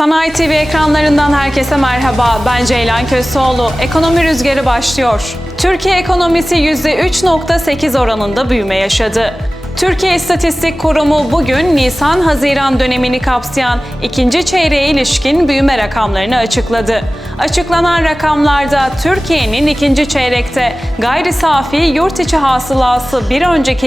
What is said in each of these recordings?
Sanayi TV ekranlarından herkese merhaba. Ben Ceylan Köseoğlu. Ekonomi rüzgarı başlıyor. Türkiye ekonomisi %3.8 oranında büyüme yaşadı. Türkiye İstatistik Kurumu bugün Nisan-Haziran dönemini kapsayan ikinci çeyreğe ilişkin büyüme rakamlarını açıkladı. Açıklanan rakamlarda Türkiye'nin ikinci çeyrekte gayri safi yurt içi hasılası bir önceki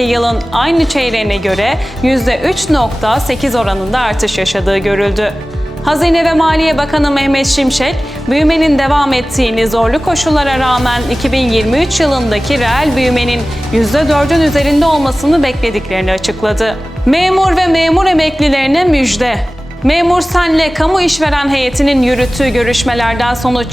yılın aynı çeyreğine göre %3.8 oranında artış yaşadığı görüldü. Hazine ve Maliye Bakanı Mehmet Şimşek, büyümenin devam ettiğini zorlu koşullara rağmen 2023 yılındaki reel büyümenin %4'ün üzerinde olmasını beklediklerini açıkladı. Memur ve memur emeklilerine müjde. Memur Sen'le kamu işveren heyetinin yürüttüğü görüşmelerden sonuç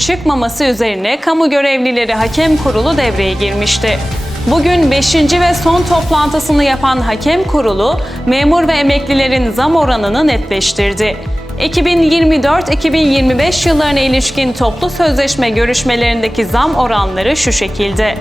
çıkmaması üzerine kamu görevlileri hakem kurulu devreye girmişti. Bugün 5. ve son toplantısını yapan hakem kurulu memur ve emeklilerin zam oranını netleştirdi. 2024-2025 yıllarına ilişkin toplu sözleşme görüşmelerindeki zam oranları şu şekilde.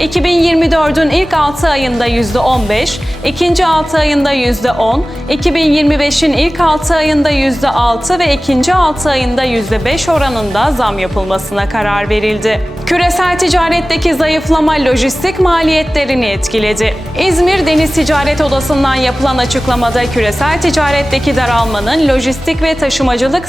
2024'ün ilk 6 ayında %15, ikinci 6 ayında %10, 2025'in ilk 6 ayında %6 ve ikinci 6 ayında %5 oranında zam yapılmasına karar verildi. Küresel ticaretteki zayıflama lojistik maliyetlerini etkiledi. İzmir Deniz Ticaret Odası'ndan yapılan açıklamada küresel ticaretteki daralmanın lojistik ve taşımacılık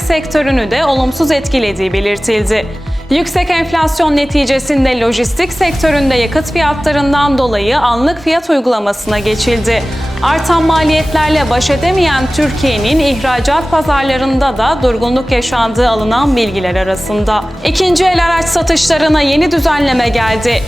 sektörünü de olumsuz etkilediği belirtildi. Yüksek enflasyon neticesinde lojistik sektöründe yakıt fiyatlarından dolayı anlık fiyat uygulamasına geçildi. Artan maliyetlerle baş edemeyen Türkiye'nin ihracat pazarlarında da durgunluk yaşandığı alınan bilgiler arasında. İkinci el araç satışlarına yeni düzenleme geldi.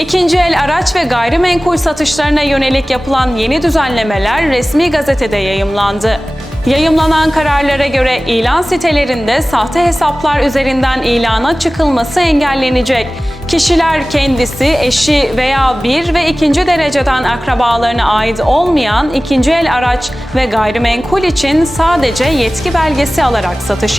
İkinci el araç ve gayrimenkul satışlarına yönelik yapılan yeni düzenlemeler resmi gazetede yayımlandı. Yayımlanan kararlara göre ilan sitelerinde sahte hesaplar üzerinden ilana çıkılması engellenecek. Kişiler kendisi, eşi veya bir ve ikinci dereceden akrabalarına ait olmayan ikinci el araç ve gayrimenkul için sadece yetki belgesi alarak satış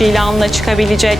ilanına çıkabilecek.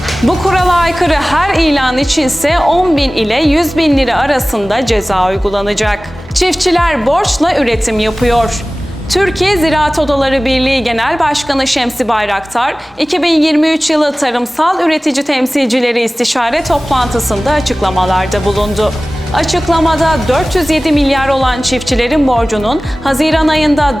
Bu kurala aykırı her ilan içinse 10 bin ile 100 bin lira arasında ceza uygulanacak. Çiftçiler borçla üretim yapıyor. Türkiye Ziraat Odaları Birliği Genel Başkanı Şemsi Bayraktar, 2023 yılı tarımsal üretici temsilcileri istişare toplantısında açıklamalarda bulundu. Açıklamada 407 milyar olan çiftçilerin borcunun Haziran ayında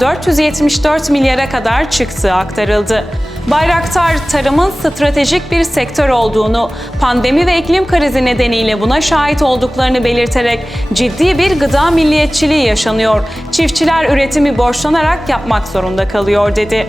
474 milyara kadar çıktığı aktarıldı. Bayraktar, tarımın stratejik bir sektör olduğunu, pandemi ve iklim krizi nedeniyle buna şahit olduklarını belirterek ciddi bir gıda milliyetçiliği yaşanıyor. Çiftçiler üretimi borçlanarak yapmak zorunda kalıyor dedi.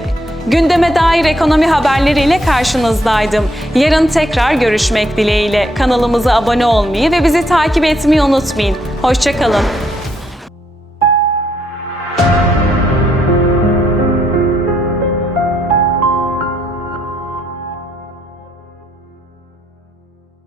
Gündeme dair ekonomi haberleriyle karşınızdaydım. Yarın tekrar görüşmek dileğiyle. Kanalımıza abone olmayı ve bizi takip etmeyi unutmayın. Hoşçakalın.